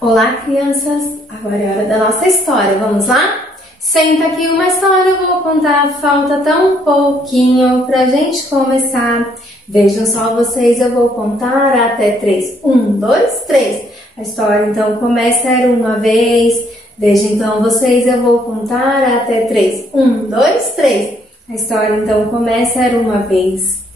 Olá, crianças! Agora é hora da nossa história, vamos lá? Senta aqui uma história, eu vou contar, falta tão pouquinho pra gente começar. Vejam só vocês, eu vou contar até três. Um, dois, três. A história então começa, era uma vez. Vejam então vocês, eu vou contar até três. Um, dois, três. A história então começa, era uma vez.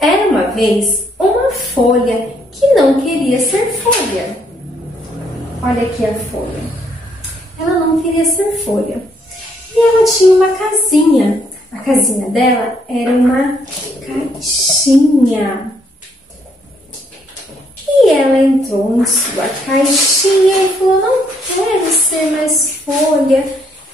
Era uma vez uma folha que não queria ser folha. Olha aqui a folha. Ela não queria ser folha. E ela tinha uma casinha. A casinha dela era uma caixinha. E ela entrou em sua caixinha e falou: Não quero ser mais folha,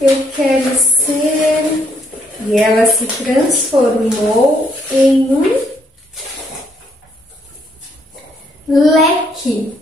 eu quero ser. E ela se transformou em um leque.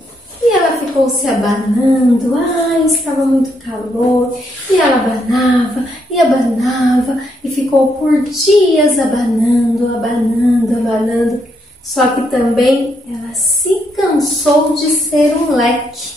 E ela ficou se abanando, ai, estava muito calor, e ela abanava, e abanava, e ficou por dias abanando, abanando, abanando. Só que também ela se cansou de ser um leque.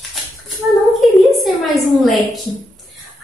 Ela não queria ser mais um leque.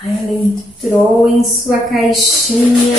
Aí ela entrou em sua caixinha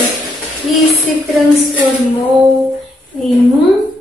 e se transformou em um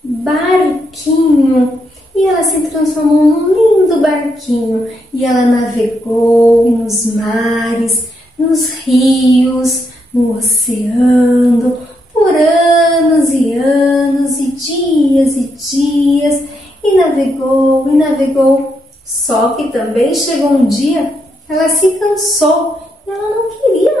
barquinho e ela se transformou num lindo barquinho e ela navegou nos mares, nos rios, no oceano, por anos e anos e dias e dias e navegou e navegou. Só que também chegou um dia, ela se cansou e ela não queria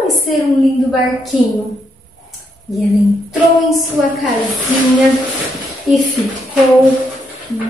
mais ser um lindo barquinho. E ela entrou em sua casinha e ficou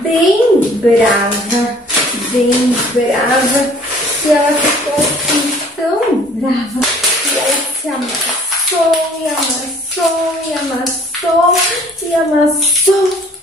bem brava, bem brava, e ela ficou assim tão brava que ela se amassou e amassou e amassou e amassou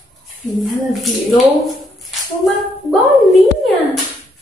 e ela virou uma bolinha,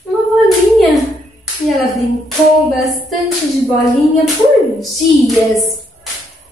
uma bolinha. E ela brincou bastante de bolinha por dias.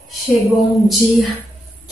Chegou um dia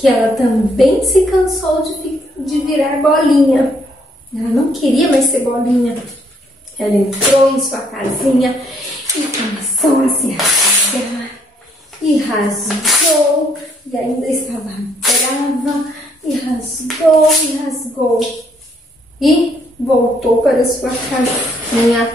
que ela também se cansou de, de virar bolinha. Ela não queria mais ser bolinha. Ela entrou em sua casinha e começou a se rasgar. E rasgou, e ainda estava brava, e rasgou, e rasgou. E voltou para sua casinha,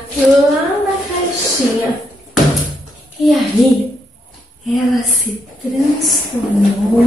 lá na caixinha. E aí, ela se transformou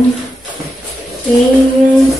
em um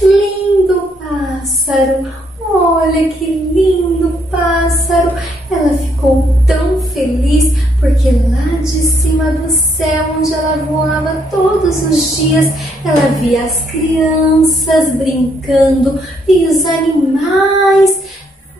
lindo pássaro. Olha que lindo pássaro! Ela ficou tão feliz porque lá de cima do céu, onde ela voava todos os dias, ela via as crianças brincando, via os animais,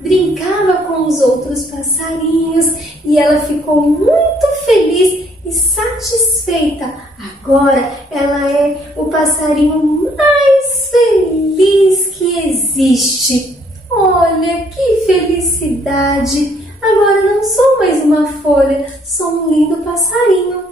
brincava com os outros passarinhos e ela ficou muito feliz e satisfeita. Agora ela é o passarinho mais feliz que existe. Olha que felicidade! Agora não sou mais uma folha, sou um lindo passarinho.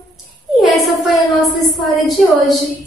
E essa foi a nossa história de hoje.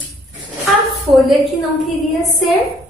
A folha que não queria ser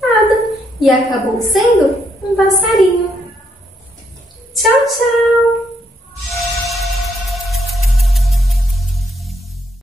nada e acabou sendo um passarinho.